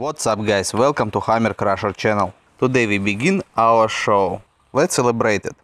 What's up guys, welcome to Hammer Crusher channel. Today we begin our show. Let's celebrate it.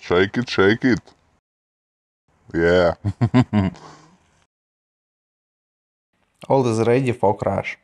Shake it, shake it. Yeah. All is ready for crash.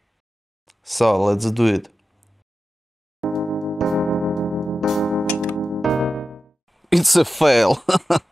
So let's do it. It's a fail.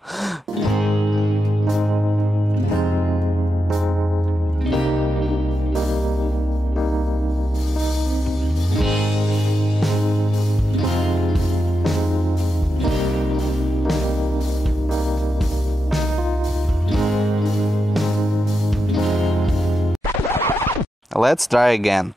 Let's try again.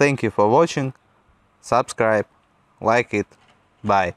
Thank you for watching. Subscribe, like it. Bye.